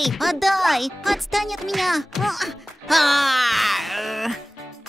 Эй, отдай! Отстань от меня!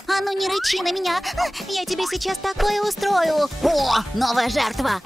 А ну не рычи на меня! Я тебе сейчас такое устрою! О, новая жертва!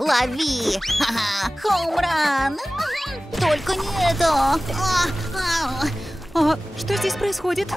Лови! Хоумран! Только не это! А, а. А, что здесь происходит?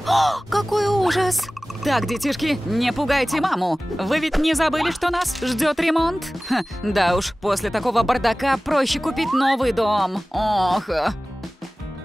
Какой ужас! Так, детишки, не пугайте маму. Вы ведь не забыли, что нас ждет ремонт? Ха, да уж, после такого бардака проще купить новый дом. Ох.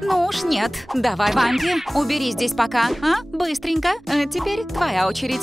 Ну уж нет. Давай, Ванди, убери здесь пока, а? Быстренько. Э, Теперь твоя очередь.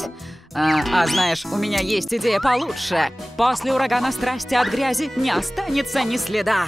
А, а знаешь, у меня есть идея получше. После урагана страсти от грязи не останется ни следа.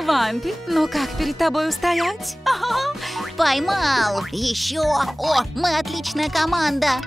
Вампи, ну как перед тобой устоять? Ага, поймал! Еще! О, мы отличная команда!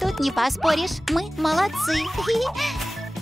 Тут не поспоришь, мы молодцы!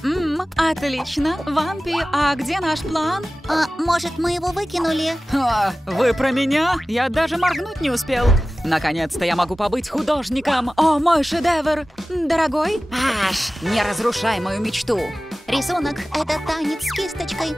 Ммм, отлично. Вампи, а где наш план? А, может, мы его выкинули? А, вы про меня? Я даже моргнуть не успел. Наконец-то я могу побыть художником. О, мой шедевр! Дорогой, аж, не разрушай мою мечту. Рисунок — это танец с кисточкой.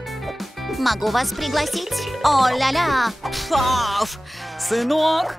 Могу вас пригласить? О-ля-ля! Фав! Сынок!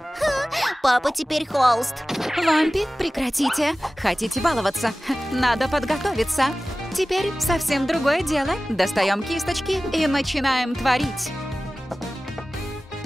Папа теперь холст. Вампи, прекратите. Хотите баловаться? Надо подготовиться. Теперь совсем другое дело. Достаем кисточки и начинаем творить.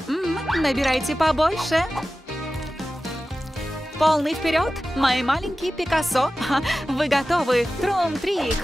М, набирайте побольше. Полный вперед, мои маленькие Пикассо. Вы готовы? Трум-трик.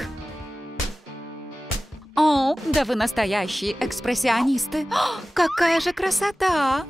О, да вы настоящие экспрессионисты. О, какая же красота!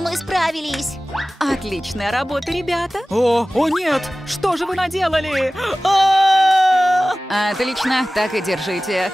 Мы справились. Отличная работа, ребята. О, о нет, что же вы наделали? А! Отлично, так и держите.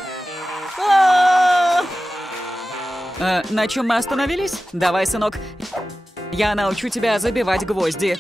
А! Э, на чем мы остановились? Давай, сынок, я научу тебя забивать гвозди.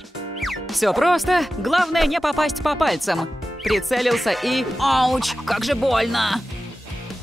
Все просто, главное не попасть по пальцам. Прицелился и... Ауч, как же больно!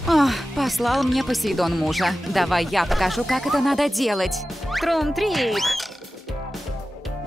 Ох, послал мне Посейдон мужа. Давай я покажу, как это надо делать. Трум-трик.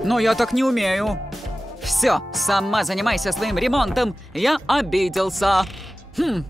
Но я так не умею. Все, сама занимайся своим ремонтом. Я обиделся. Хм.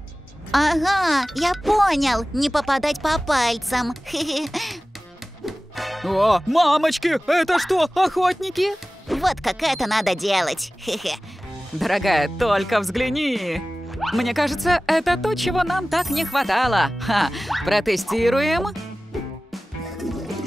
Ага, я понял. Не попадать по пальцам. О, мамочки, это что, охотники? Вот как это надо делать. Дорогая, только взгляни. Мне кажется, это то, чего нам так не хватало. Ха, протестируем.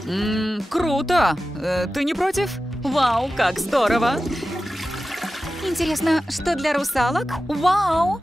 М -м, круто! Э, ты не против? Вау, как здорово! Интересно, что для русалок? Вау!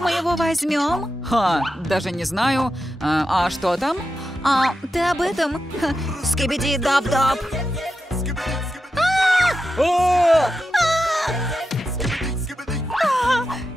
Мы его возьмем? Ха, даже не знаю. А, а что там? А, ты об этом? Скибиди даб даб.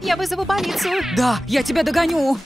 Я вызову полицию. Да, я тебя догоню.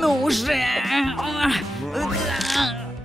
Ну же.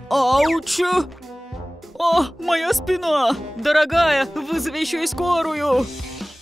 Ауч! О, моя спина! Дорогая, вызови еще и скорую!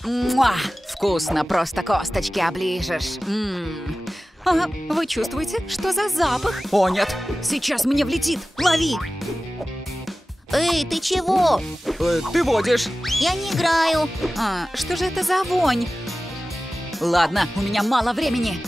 Муа! Вкусно, просто косточки оближешь. М А, вы чувствуете, что за запах? О, нет! Сейчас мне влетит! Лови! Эй, ты чего? Э, ты водишь. Я не играю. А, что же это за вонь? Ладно, у меня мало времени.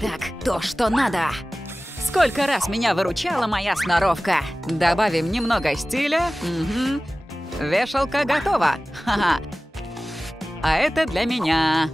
Так, то, что надо. Сколько раз меня выручала моя сноровка. Добавим немного стиля. Угу. Вешалка готова. Ха-ха. А это для меня.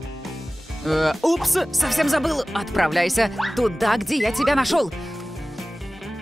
Э, упс, совсем забыл. Отправляйся туда, где я тебя нашел.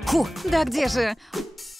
Фу, да где же?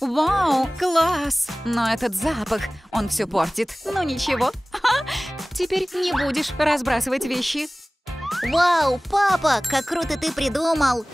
Вау, класс! Но этот запах, он все портит. Ну ничего. Ха, теперь не будешь разбрасывать вещи. Вау, папа, как круто ты придумал.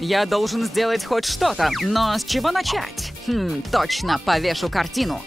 Я должен сделать хоть что-то, но с чего начать? Хм, точно, повешу картину.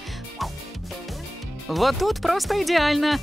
Вот тут просто идеально.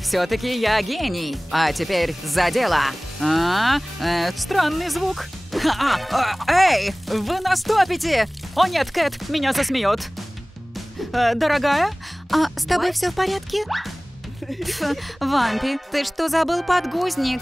Все-таки я гений. А теперь за дело. А, э, странный звук. А, а, эй, вы настопите! О нет, Кэт, меня засмеет. Э, дорогая, а с тобой все в порядке? Ф, Вампи, ты что забыл подгузник?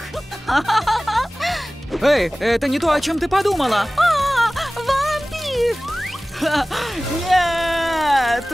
Эй, это не то, о чем ты подумала. А, Вампи! Нет!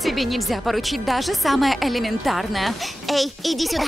Тебе нельзя поручить даже самое элементарное. Эй, иди сюда.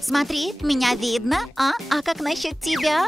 Смотри, меня видно, а? А как насчет тебя?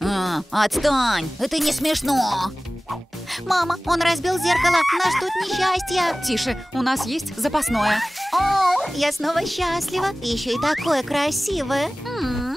А, отстань, это не смешно. Мама, он разбил зеркало, нас ждут несчастья. Тише, у нас есть запасное. О, я снова счастлива. Еще и такое красивое. М -м.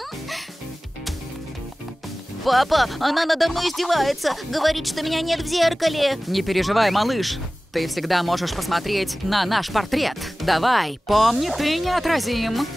Папа, она надо мной издевается. Говорит, что меня нет в зеркале. Не переживай, малыш. Ты всегда можешь посмотреть на наш портрет. Давай, помни, ты неотразим.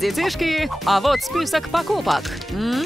Детишки, а вот список покупок. М?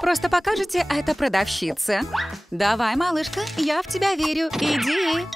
Просто покажете это продавщице. Давай, малышка, я в тебя верю. Иди.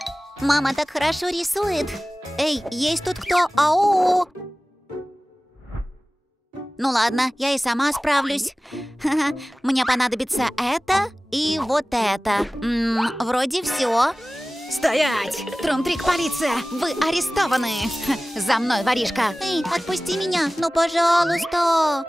Мама так хорошо рисует. Эй, есть тут кто? Ау! Ну ладно, я и сама справлюсь. Мне понадобится это и вот это. М -м, вроде все. Стоять! Трум-трик, полиция! Вы арестованы! За мной, воришка! Эй, отпусти меня, ну пожалуйста!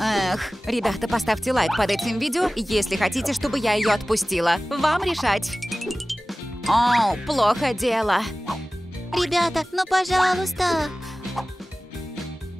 Эх, ребята, поставьте лайк под этим видео, если хотите, чтобы я ее отпустила. Вам решать. О, плохо дело. Ребята, ну пожалуйста!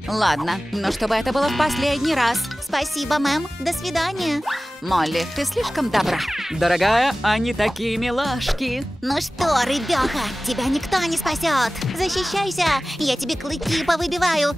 Ладно, но чтобы это было в последний раз. Спасибо, мэм. До свидания. Молли, ты слишком добра. Дорогая, они такие милашки. Ну что, рыбёха, тебя никто не спасет. Защищайся, я тебе клыки повыбиваю.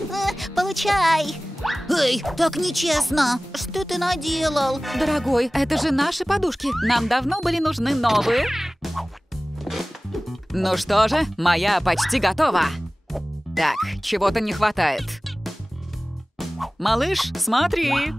Э, получай. Эй, так нечестно. Что ты наделал? Дорогой, это же наши подушки. Нам давно были нужны новые. Ну что же, моя почти готова. Так, чего-то не хватает. Малыш, смотри.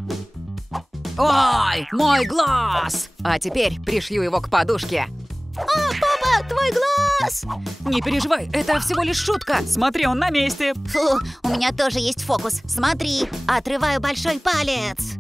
Ой, мой глаз! А теперь пришью его к подушке. А, папа, твой глаз! Не переживай, это всего лишь шутка. Смотри, он на месте. Фу, у меня тоже есть фокус. Смотри, отрываю большой палец.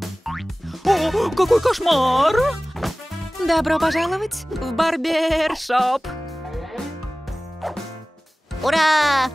О, какой кошмар! Добро пожаловать в барбершоп. Ура!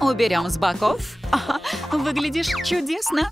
Уберем с боков. Выглядишь чудесно.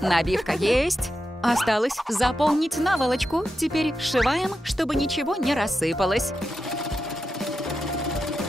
Набивка есть. Осталось заполнить наволочку. Теперь сшиваем, чтобы ничего не рассыпалось.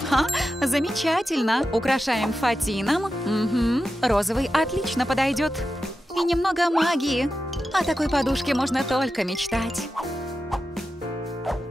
Ха, замечательно. Украшаем фатином. Угу, розовый отлично подойдет. И немного магии. О такой подушке можно только мечтать.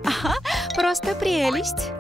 Ага, просто прелесть.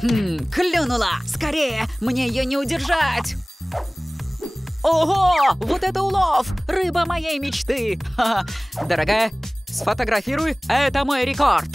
Хм, клюнула! Скорее! Мне ее не удержать! Ого! Вот это улов! Рыба моей мечты! Ха -ха. Дорогая, сфотографируй, это мой рекорд!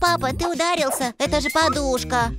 Папа, ты ударился, это же подушка.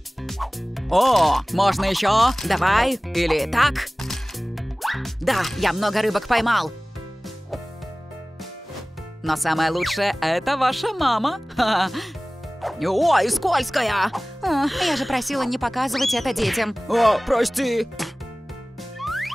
О, можно еще? Давай, или так? Да, я много рыбок поймал. Но самое лучшее – это ваша мама. Ха -ха. Ой, скользкая! О, я же просила не показывать это детям. О, прости.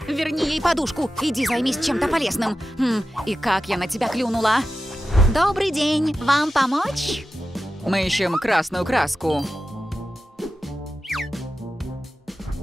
Верни ей подушку. Иди займись чем-то полезным. Хм, и как я на тебя клюнула? Добрый день. Вам помочь? Мы ищем красную краску.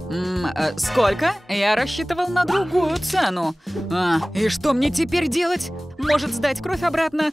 М э, сколько? Я рассчитывал на другую цену. А, и что мне теперь делать? Может, сдать кровь обратно?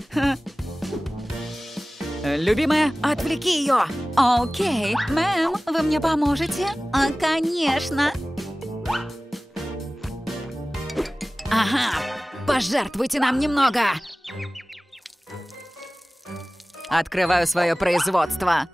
Любимая, отвлеки ее! Окей, мэм, вы мне поможете? А, конечно. Ага, пожертвуйте нам немного. Открываю свое производство.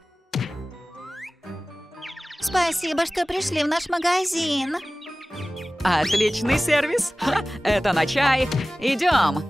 Спасибо, что пришли в наш магазин. Отличный сервис. Ха, это на чай. Идем.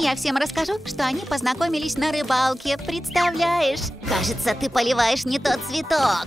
Я всем расскажу, что они познакомились на рыбалке. Представляешь? Кажется, ты поливаешь не тот цветок.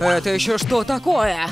Это еще что такое?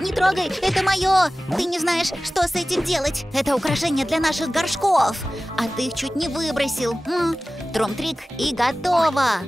Не трогай, это мое! Ты не знаешь, что с этим делать. Это украшение для наших горшков. А ты их чуть не выбросил. Трум-трик и готово.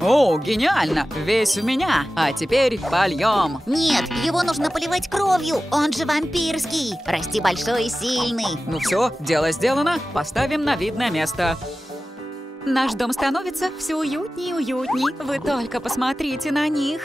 О, гениально! Весь в меня! А теперь польем! Нет, его нужно поливать кровью, он же вампирский! Расти большой и сильный! Ну все, дело сделано, поставим на видное место. Наш дом становится все уютнее и уютней. Вы только посмотрите на них.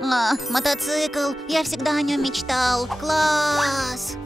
А, мотоцикл, я всегда о нем мечтал. Класс!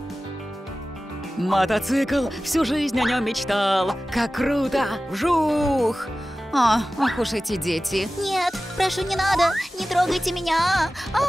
Мотоцикл! Всю жизнь о нем мечтал! Как круто! Вжух! А, ох уж эти дети. Нет, прошу, не надо, не трогайте меня. А -а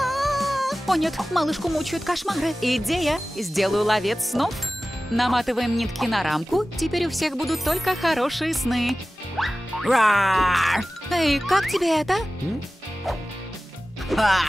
-а. О нет, малышку мучают кошмары. Идея! Сделаю ловец снов. Наматываем нитки на рамку. Теперь у всех будут только хорошие сны. Рар! Эй, как тебе это? А,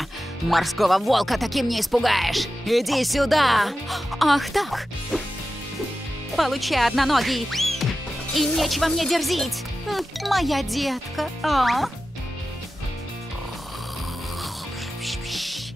морского волка таким не испугаешь. Иди сюда. Ах так. Получай одноногий. И нечего мне дерзить. Моя детка. А?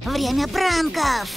Время пранков.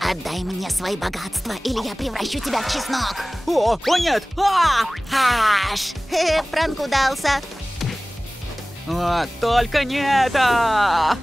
Отдай мне свои богатства, или я превращу тебя в чеснок. О, о нет! А! Аш! Пранк удался. А, только не это!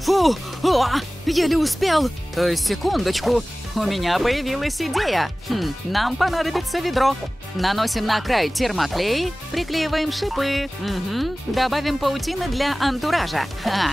Фу! А, еле успел! Э, секундочку, у меня появилась идея. Хм, нам понадобится ведро. Наносим на край термоклей, приклеиваем шипы. Угу. Добавим паутины для антуража. Ха.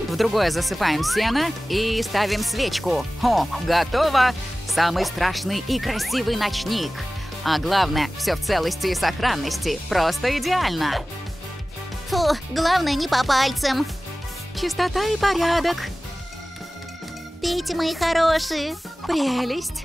В другое засыпаем сено и ставим свечку. О, готово! Самый страшный и красивый ночник. А главное, все в целости и сохранности. Просто идеально. Фу, главное не по пальцам. Чистота и порядок. Пейте, мои хорошие. Прелесть.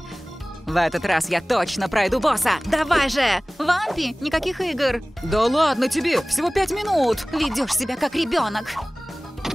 В этот раз я точно пройду босса. Давай же! Вампи, никаких игр. Да ладно тебе, всего пять минут. Ведешь себя как ребенок.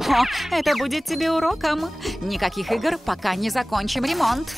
О, это будет тебе уроком. Никаких игр, пока не закончим ремонт.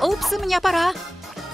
Упс, мне пора.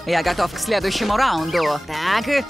Я готов к следующему раунду. Так.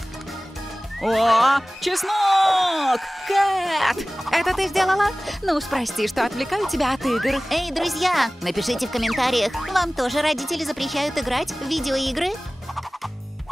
О, чеснок! Кэт! Это ты сделала? Ну уж прости, что отвлекаю тебя от игр. Эй, друзья, напишите в комментариях, вам тоже родители запрещают играть в видеоигры?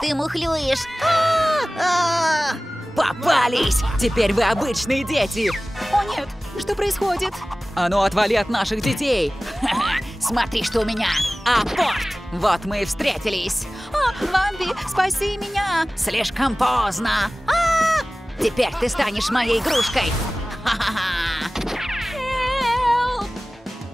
Ты мухлюешь. А -а -а! Попались! Теперь вы обычные дети! О нет, что происходит? А ну отвали от наших детей! Смотри, что у меня! Апорт! Вот мы и встретились! А, Вампи, спаси меня! Слишком поздно! А -а -а! Теперь ты станешь моей игрушкой!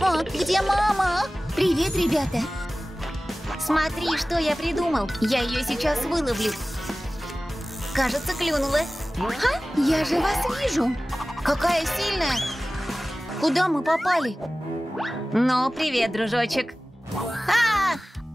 О, где мама? Привет, ребята! Смотри, что я придумал! Я ее сейчас выловлю! Кажется, клюнула. Ха, я же вас вижу. Какая сильная. Куда мы попали? Ну, привет, дружочек. А!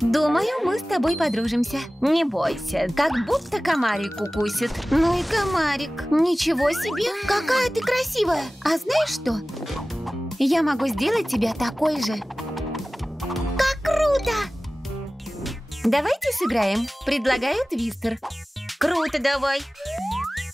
Думаю, мы с тобой подружимся. Не бойся, как будто комарик укусит. Ну и комарик. Ничего себе, какая ты красивая. А знаешь что? Я могу сделать тебя такой же. Как круто! Давайте сыграем. Предлагаю твистер. Круто давай.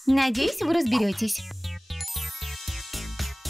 Надеюсь, вы разберетесь.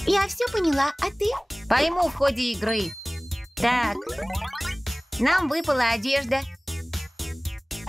Я все поняла, а ты? Пойму в ходе игры. Так, нам выпала одежда.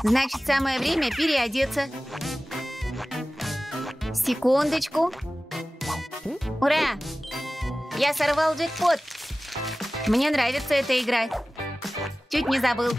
Значит, самое время переодеться. Секундочку. Ура! Я сорвал джекпот. Мне нравится эта игра. Чуть не забыл.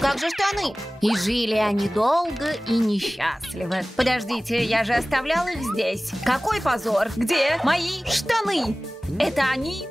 Как же штаны? И жили они долго и несчастливо. Подождите, я же оставлял их здесь. Какой позор! Где мои штаны? Это они?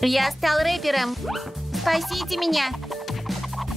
Я стал рэпером. Спасите меня.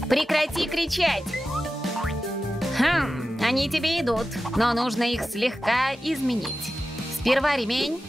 Прекрати кричать. Хм, они тебе идут, но нужно их слегка изменить. Сперва ремень.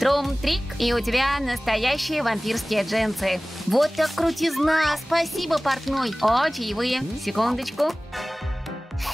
Трум-трик, и у тебя настоящие вампирские джинсы. Вот так крутизна! Спасибо, портной! О, чаевые! Секундочку.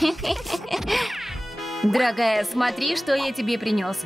Дорогая, смотри, что я тебе принес.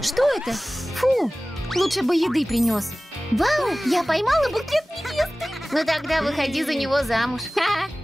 Что это? Фу! Лучше бы еды принес. Вау, я поймала букет невесты. Ну тогда выходи за него замуж.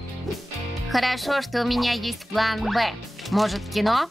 Хорошо, что у меня есть план Б. Может, кино?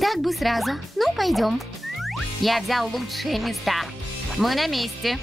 Так бы сразу. Ну, пойдем. Я взял лучшие места. Мы на месте.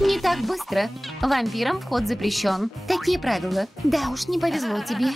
Не так быстро. Вампирам вход запрещен. Такие правила. Да уж, не повезло тебе.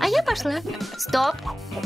А я пошла. Стоп.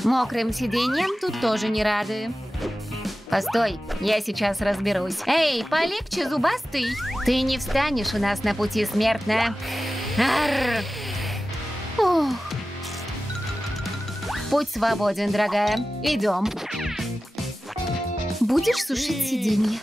Мокрым сиденьем тут тоже не рады. Постой, я сейчас разберусь. Эй, полегче, зубастый. Ты не встанешь у нас на пути, смертная. Путь свободен, дорогая. Идем. будешь сушить сиденье.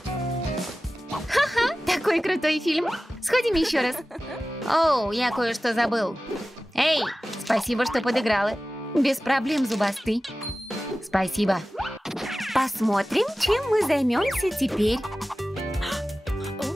Ха-ха, такой крутой фильм. Сходим еще раз. Оу, я кое-что забыл. Эй, спасибо, что подыграла. Без проблем, зубастый. Спасибо. Посмотрим, чем мы займемся теперь.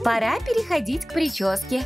Пора переходить к прическе.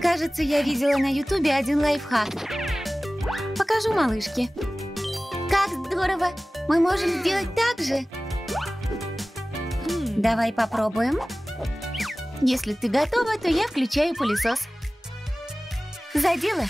Кажется, я видела на ютубе один лайфхак. Покажу малышке. Как здорово! Мы можем сделать так же. Давай попробуем. Если ты готова, то я включаю пылесос. За дело!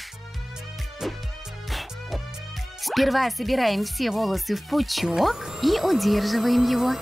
Сперва собираем все волосы в пучок и удерживаем его.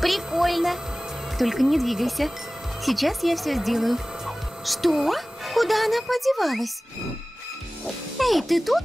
Прикольно! Только не двигайся. Сейчас я все сделаю. Что? Куда она подевалась? Эй, ты тут?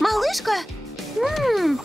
Малышка? М -м.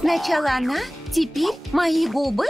Сначала она, теперь мои губы?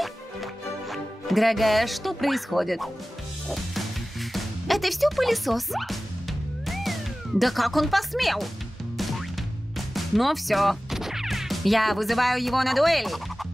Дорогая, что происходит? Это все пылесос. Да как он посмел? Ну все. Я вызываю его на дуэли.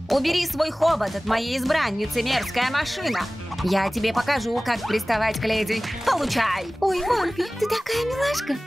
Убери свой хобот от моей избранницы, мерзкая машина. Я тебе покажу, как приставать к леди. Получай! Ой, Вампи, ты такая милашка.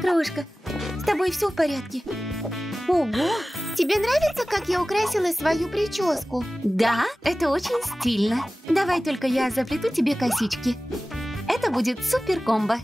Крошка, с тобой все в порядке? Ого! Тебе нравится, как я украсила свою прическу? Да, это очень стильно. Давай только я заплету тебе косички. Это будет супер комбо.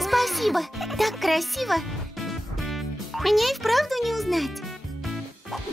Спасибо, так красиво. Меня и вправду не узнать.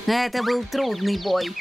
Это был трудный бой.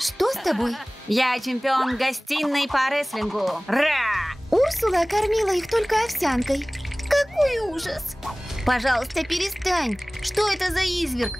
Что с тобой? Я чемпион гостиной по рестлингу. Ра! Урсула кормила их только овсянкой. Какой ужас! Пожалуйста, перестань. Что это за изверг?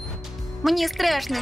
Мне страшно.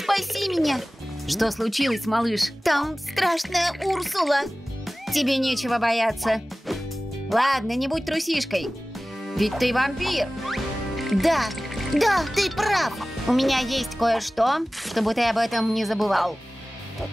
Спаси меня. Что случилось, малыш? Там страшная Урсула. Тебе нечего бояться. Ладно, не будь трусишкой. Ведь ты вампир. Да, да, ты прав. У меня есть кое-что, чтобы ты об этом не забывал.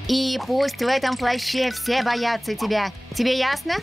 И пусть в этом плаще все боятся тебя. Тебе ясно?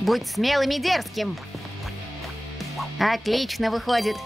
Будь смелым и дерзким. Отлично выходит.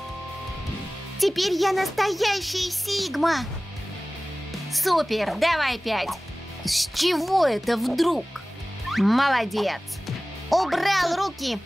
Теперь я настоящий Сигма. Супер, давай пять. С чего это вдруг? Молодец. Убрал руки.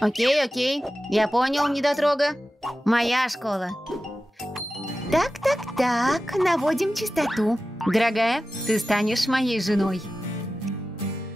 Окей, окей. Я понял, недотрога. Моя школа. Так, так, так. Наводим чистоту. Дорогая, ты станешь моей женой.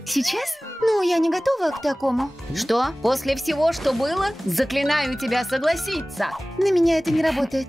Сейчас? Ну, я не готова к такому. Что? После всего, что было, заклинаю тебя согласиться. На меня это не работает.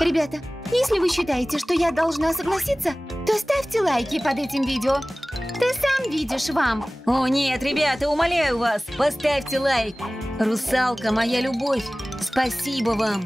Ребята, если вы считаете, что я должна согласиться, то ставьте лайки под этим видео. Ты сам видишь вам. О нет, ребята, умоляю вас, поставьте лайк. Русалка, моя любовь, спасибо вам.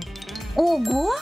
Ого,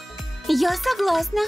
я согласна.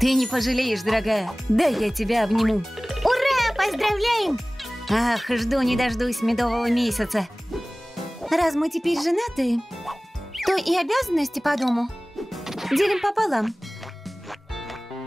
Ты не пожалеешь, дорогая. Да я тебя обниму. Ура, поздравляем! Ах, жду не дождусь медового месяца. Раз мы теперь женаты, то и обязанности по дому делим пополам.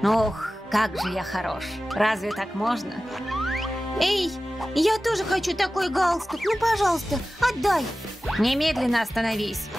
Ох, как же я хорош. Разве так можно? Эй, я тоже хочу такой галстук. Ну, пожалуйста, отдай. Немедленно остановись.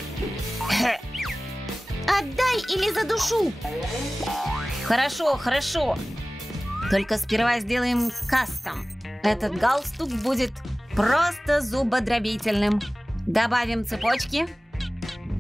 Отдай или задушу. Хорошо, хорошо. Только сперва сделаем кастом. Этот галстук будет просто зубодробительным. Добавим цепочки.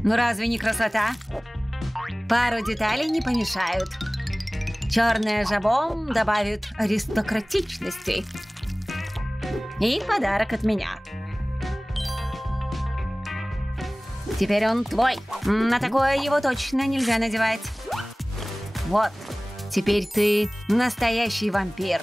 Ну разве не красота? Пару деталей не помешают. Черное жабом добавит аристократичности. И подарок от меня. Теперь он твой. На такое его точно нельзя надевать. Вот, теперь ты настоящий вампир.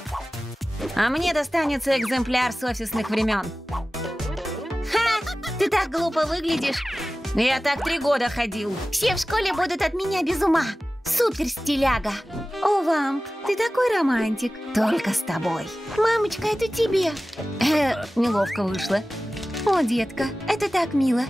А мне достанется экземпляр с офисных времен. Ха! Ты так глупо выглядишь. Я так три года ходил. Все в школе будут от меня без ума. Супер стиляга. О, Вамп, ты такой романтик. Только с тобой. Мамочка, это тебе. Э, неловко вышло. О, детка, это так мило.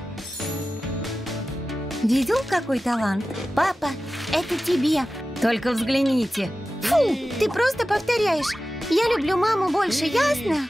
Видел, какой талант? Папа, это тебе. Только взгляните. Фу, ты просто повторяешь. Я люблю маму больше, ясно?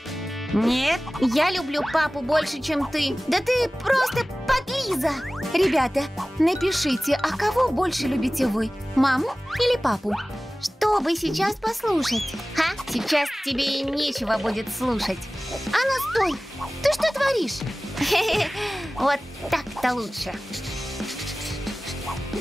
Нет. Я люблю папу больше, чем ты. Да ты просто под подлиза! Ребята, напишите, а кого больше любите вы? Маму или папу? Чтобы сейчас послушать. Ха, сейчас тебе и нечего будет слушать. А ну стой! Ты что творишь? Вот так-то лучше.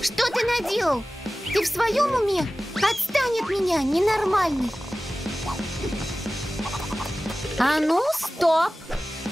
Что ты наделал? Ты в своем уме? Отстань от меня, ненормальный. А ну, стоп!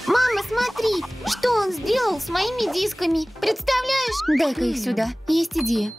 Мама, смотри, что он сделал с моими дисками. Представляешь? Дай-ка их сюда. Есть идея.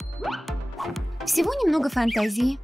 Всего немного фантазии.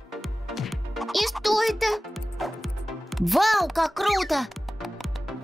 И что это? Вау, как круто!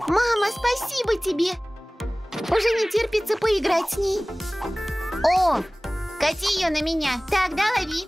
Мама, спасибо тебе! Уже не терпится поиграть с ней. О, кати ее на меня. Тогда лови.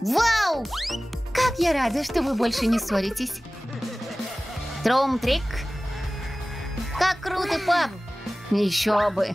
Вау! Как я рада, что вы больше не ссоритесь. Тром-трик. Как круто, пап! Еще бы.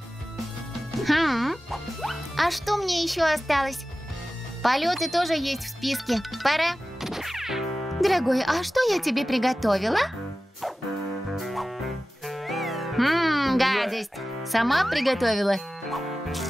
Хм. А что мне еще осталось? Полеты тоже есть в списке. Пора. Дорогой, а что я тебе приготовила? Ммм, гадость. Сама приготовила.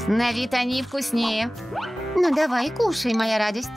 На вид они вкуснее. Ну давай, кушай, моя радость.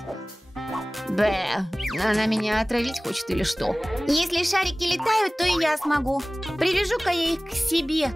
Б, она меня отравить хочет или что? Если шарики летают, то и я смогу. Привяжу-ка я их к себе.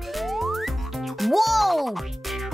Воу!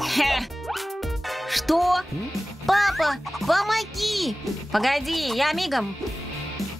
Хе. Что? Папа, помоги! Погоди, я мигом.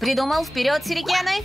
Придумал вперед, сирикены.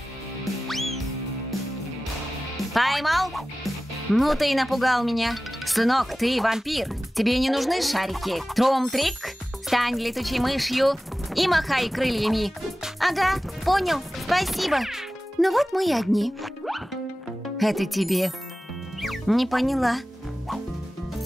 Поймал? Ну ты и напугал меня. Сынок, ты вампир. Тебе не нужны шарики. Тром-трик, стань летучей мышью и махай крыльями. Ага, понял, спасибо. Ну вот мы и одни. Это тебе. Не поняла.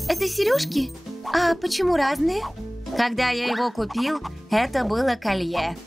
Это сережки? А почему разные? Когда я его купил, это было колье.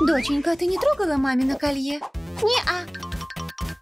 Доченька, ты не трогала мамино колье? Не-а.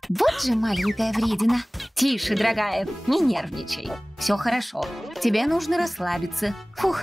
Вот же маленькая вредина. Тише, дорогая, не нервничай. Все хорошо. Тебе нужно расслабиться. Фух,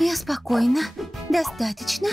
я спокойна. Достаточно.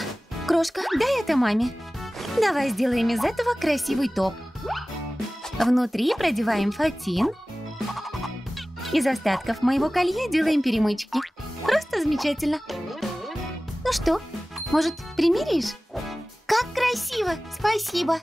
Крошка, дай это маме. Давай сделаем из этого красивый топ. Внутри продеваем фатин. Из остатков моего колье делаем перемычки. Просто замечательно. Ну что, может, примеришь? Как красиво! Спасибо!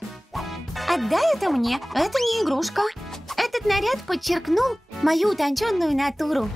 Отдай это мне. Это не игрушка. Этот наряд подчеркнул мою утонченную натуру.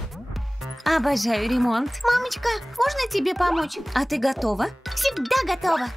Обожаю ремонт. Мамочка, можно тебе помочь? А ты готова? Всегда готова.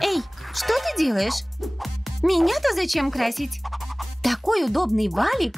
Эй, что ты делаешь? Меня-то зачем красить? Такой удобный валик.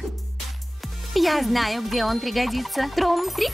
Я знаю, где он пригодится. Тром-трик.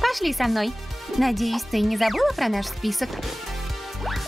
Пошли со мной. Надеюсь, ты не забыла про наш список?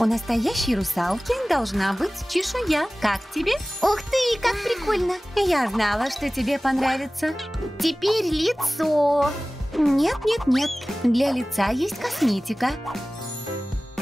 У настоящей русалки должна быть чешуя. Как тебе? Ух ты, как прикольно! Я знала, что тебе понравится. Теперь лицо. Нет, нет, нет. Для лица есть косметика.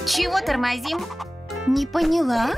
Чего тормозим? Не поняла.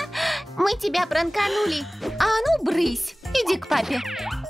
Мы тебя пранканули. А ну, брысь. Иди к папе.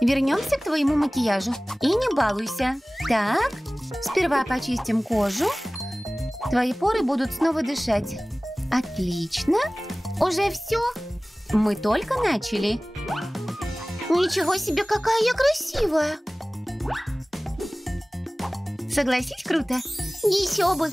Вернемся к твоему макияжу. И не балуйся. Так, сперва почистим кожу. Твои поры будут снова дышать. Отлично. Уже все? Мы только начали. Ничего себе, какая я красивая. Согласись, круто? Еще бы.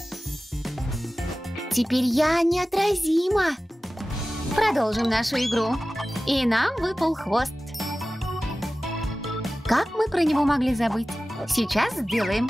Теперь я неотразима. Продолжим нашу игру. И нам выпал хвост. Как мы про него могли забыть? Сейчас сделаем.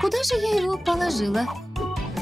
Куда же я его положила?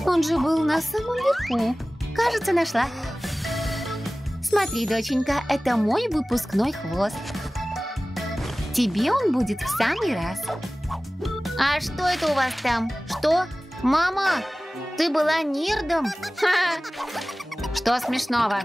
Он же был на самом верху. Кажется, нашла. Смотри, доченька, это мой выпускной хвост. Тебе он будет в самый раз. А что это у вас там? Что? Мама, ты была нердом? Ха! Что смешного?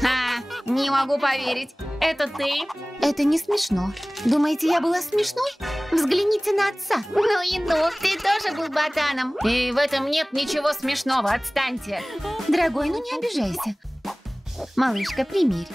Ха, не могу поверить. Это ты? Это не смешно. Думаете, я была смешной? Взгляните на отца. Ну и ну, ты тоже был ботаном. И в этом нет ничего смешного, отстаньте. Дорогой, ну не обижайся. Малышка, примерь.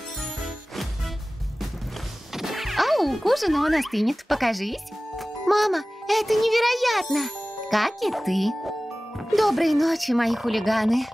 Ау, к ужину он остынет. Покажись. Мама, это невероятно. Как и ты. Доброй ночи, мои хулиганы.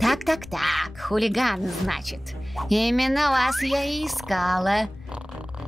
Так, так, так. хулиганы, значит. Именно вас я и искала.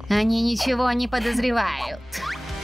Они ничего не подозревают.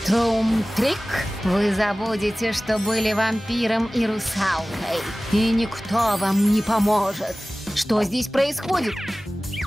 Трум-трик, вы забудете, что были вампиром и русалкой. И никто вам не поможет. Что здесь происходит?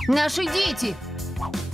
Наши дети!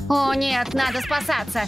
О нет, надо спасаться!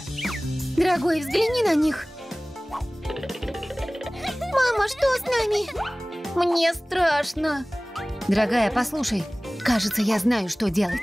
Дорогой, взгляни на них. Мама, что с нами? Мне страшно. Дорогая, послушай, кажется, я знаю, что делать.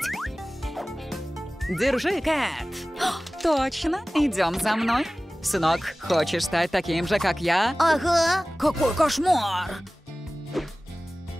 Держи, Кэт. Точно, идем за мной. Сынок, хочешь стать таким же, как я? Ага. Какой кошмар!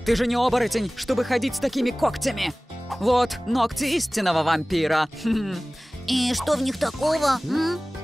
Ты же не оборотень, чтобы ходить с такими когтями. Вот ногти истинного вампира. И что в них такого?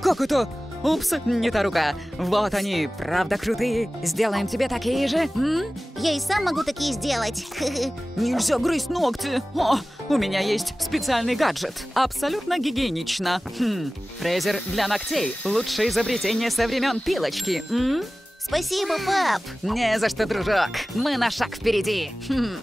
Как это? Упс, не та рука. Вот они, правда крутые. Сделаем тебе такие же. м? Я и сам могу такие сделать. Нельзя грызть ногти. О, у меня есть специальный гаджет. Абсолютно гигиенично. Хм, фрезер для ногтей. Лучшее изобретение со времен пилочки. м? Спасибо, пап. Не за что, дружок. Мы на шаг впереди. Хм.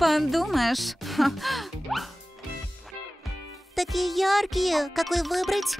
Подумаешь. Такие яркие. Какой выбрать?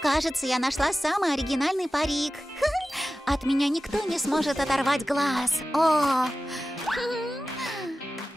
Кажется, я нашла самый оригинальный парик. От меня никто не сможет оторвать глаз. О!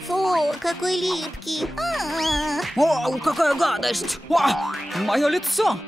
Фу, какой липкий. А! О, какая гадость! О, мое лицо!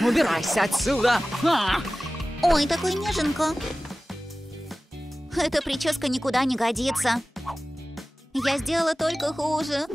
Убирайся отсюда! А! Ой, такой неженка. Эта прическа никуда не годится. Я сделала только хуже.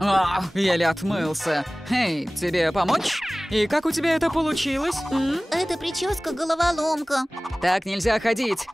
А, еле отмылся. Эй, тебе помочь? И как у тебя это получилось? м? Эта прическа головоломка. Так нельзя ходить.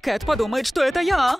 Кэт подумает, что это я.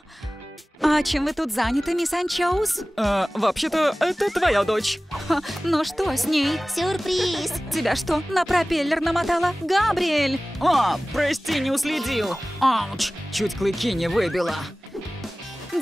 А чем вы тут заняты, мисс Анчоус? Э, вообще-то, это твоя дочь. Ха, ну что с ней? Сюрприз. Тебя что, на пропеллер намотала? Габриэль! А, прости, не уследил. Ауч, чуть клыки не выбила.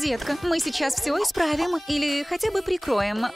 Детка, мы сейчас все исправим или хотя бы прикроем.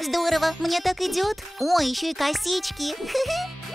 Здорово, мне так идет. О, еще и косички.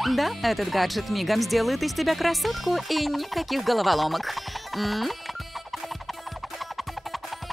Да, этот гаджет мигом сделает из тебя красотку и никаких головоломок. М?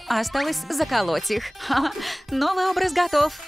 Осталось заколоть их. Ха-ха. Новый образ готов.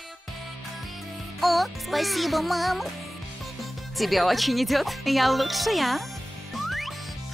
О, спасибо, мам. Тебе очень идет. Я лучшая.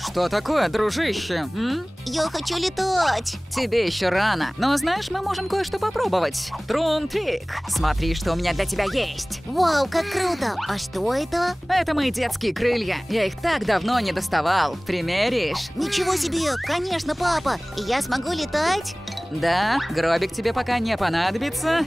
Что такое, дружище? М? Я хочу летать. Тебе еще рано. Но знаешь, мы можем кое-что попробовать. Трун-трик. Смотри, что у меня для тебя есть. Вау, как круто. А что это? Это мои детские крылья. Я их так давно не доставал. Примеришь? Ничего себе, конечно, папа. Я смогу летать? Да, гробик тебе пока не понадобится.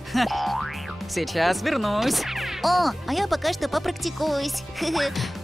Сейчас вернусь. О, а я пока что попрактикуюсь.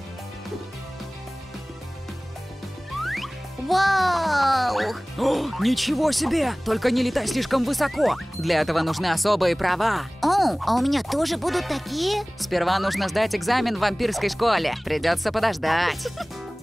Вау! О, ничего себе! Только не летай слишком высоко. Для этого нужны особые права. О, а у меня тоже будут такие? Сперва нужно сдать экзамен в вампирской школе. Придется подождать.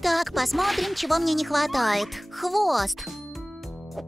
Так, посмотрим, чего мне не хватает. Хвост.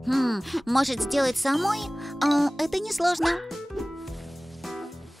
Хм, может сделать самой? А, это несложно.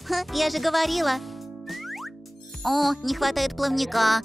Ха, я же говорила. О, не хватает плавника.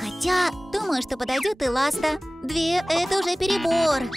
Хотя, думаю, что подойдет и ласта. Две – это уже перебор.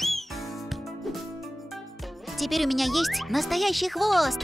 Теперь у меня есть настоящий хвост.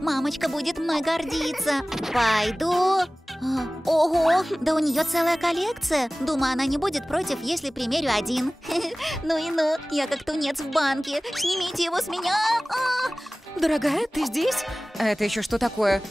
Мамочка будет мной гордиться. Пойду. А, Ого, да у нее целая коллекция. Думаю, она не будет против, если примерю один. Ну и ну, я как тунец в банке. Снимите его с меня. А! Дорогая, ты здесь? Это еще что такое?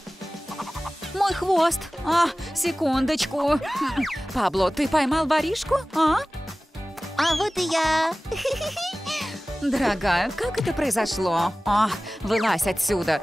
Мой хвост. А, секундочку. Пабло, ты поймал воришку? А? А вот и я. Дорогая, как это произошло? А, вылазь отсюда.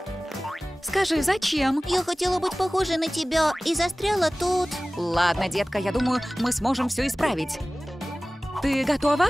Скажи, зачем? Я хотела быть похожей на тебя и застряла тут. Ладно, детка, я думаю, мы сможем все исправить. Ты готова?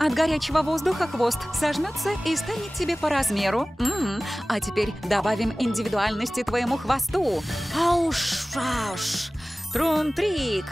От горячего воздуха хвост сожмется и станет тебе по размеру. М, А теперь добавим индивидуальности твоему хвосту. Ауш, ауш. Трун-трик.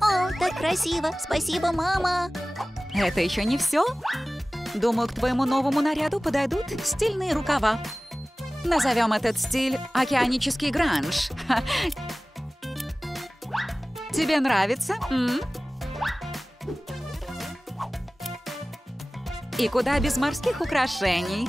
О, так красиво. Спасибо, мама. Это еще не все. Думаю, к твоему новому наряду подойдут стильные рукава. Назовем этот стиль океанический гранж. Ха. Тебе нравится? М? И куда без морских украшений?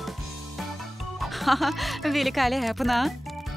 Ха-ха, великолепно.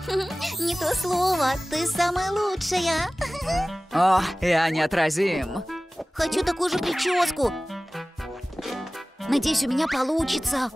Не то слово, ты самая лучшая. О, я неотразим. Хочу такую же прическу. Надеюсь, у меня получится.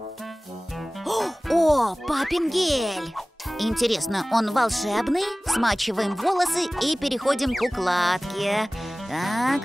О, папин гель. Интересно, он волшебный? Смачиваем волосы и переходим к укладке. Так.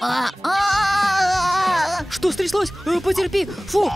А, а, Что стряслось? Э, Потерпи. Фу.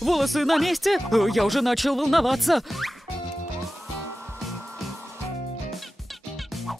Волосы на месте? Э, Я уже начал волноваться.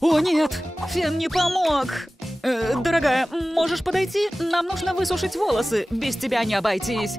О, нет! Фен не помог! Э, дорогая, можешь подойти? Нам нужно высушить волосы. Без тебя не обойтись.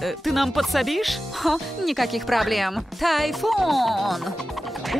Э, ты нам подсобишь? Хо, никаких проблем. Тайфун!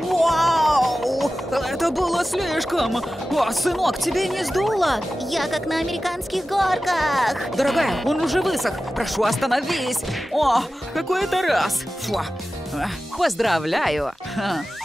Вау! Это было слишком! О, сынок, тебе не сдуло? Я как на американских горках. Дорогая, он уже высох. Прошу, остановись. О, какой это раз. Фу. А, Поздравляю.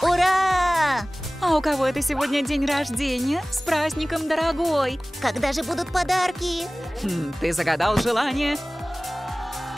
Ура! А у кого это сегодня день рождения? С праздником, дорогой. Когда же будут подарки? Хм, ты загадал желание?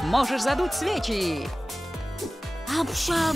Можешь задуть свечи. Апшап.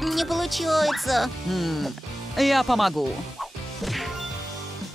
Не получается. Хм, я помогу.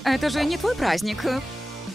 Это же не твой праздник.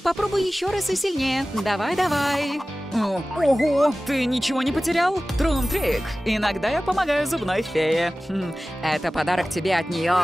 Попробуй еще раз и сильнее. Давай, давай. О, Ого, ты ничего не потерял? Трум-трик. Иногда я помогаю зубной фее. Хм, Это подарок тебе от нее.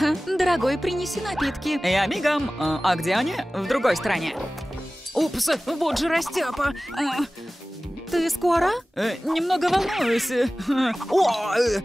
Дорогой, принеси напитки. Я мигом. А, А где они? В другой стране. Упс, вот же растяпа. А, Ты скоро? Э, Немного волнуюсь. О, э,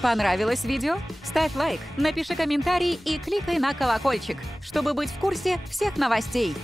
Понравилось видео? Ставь лайк, напиши комментарий и кликай на колокольчик, чтобы быть в курсе всех новостей.